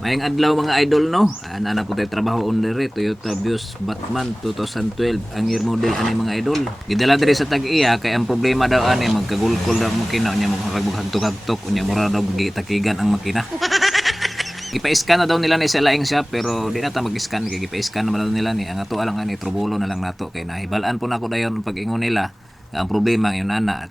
Mayang adlaw mga idol no. Ana na po tayo trabaho on diri Toyota Vios Batman 2012 ang year model ani mga idol. Gidala diri sa tag-iya kay ang problema daw ani magkagulkol daw makina unya magharagog hagtok-hagtok unya mura daw gitakigan ang makina. Gipa-scan na daw nila ni sa laing shop pero di na ta mag-scan kay gipa-scan naman daw nila ni ang ato alang ani trubulo na lang nato kay nahibalaan po nako dayon pag ingon nila nga ang problema yung nana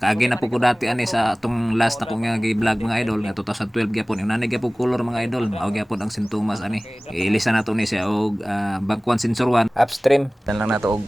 kaagi na po ko dati ani sa atong last na kong nga gi-vlog mga idol nga 2012 gyapon. Yung nana gyapon color mga idol. Mao gyapon ang sintomas ani ilisa nato ni siya og uh, bangkuan sensor 1 upstream. Tan lang nato og.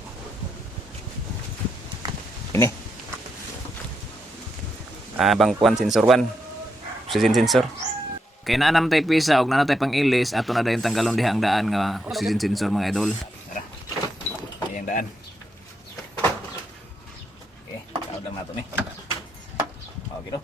Ini. Ah bangkuan sensor 1 oxygen sensor. Kay naa naman tayo pisa og naa tayo pang ilis ato na dayon tanggalon diha ang daan nga oxygen sensor mga idol. Ayan daan Kaod lang nato ni. Okay do.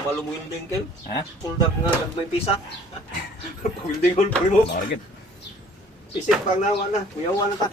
Kabalo mo winding kayo. Ha? Hold up nga may pisa. Winding hold pa mo. Okay, good. Isip pang nawa na. Kuyawa na ta.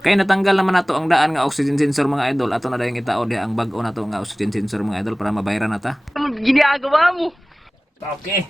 Kaya natanggal naman nato ang daan nga oxygen sensor mga idol. Ato na dayon itao diha ang bag-o nato nga oxygen sensor mga idol para mabayaran nata. Ginagawa mo? Okay.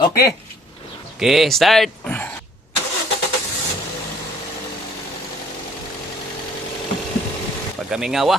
Okay. Okay, start. Pag kami ngawa.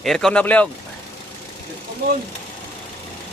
Aircon na bliog. Kumon.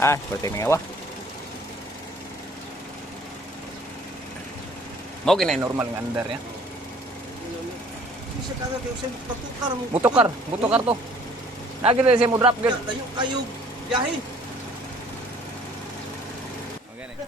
Ah, pwede may ngawa. Mo ginay normal nga under ya. Mutukar, mutukar to. Lagi na siya mo drop good. Layo kayo. Biyahe.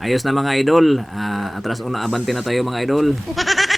Ayos na mga idol. Ah, atras una abante na tayo mga idol.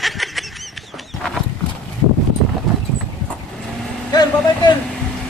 Ken, babay Ken.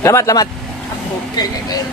Lamat, lamat. Okay, Ken.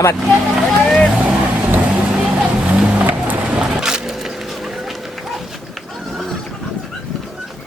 Lamat.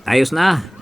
Ayos na.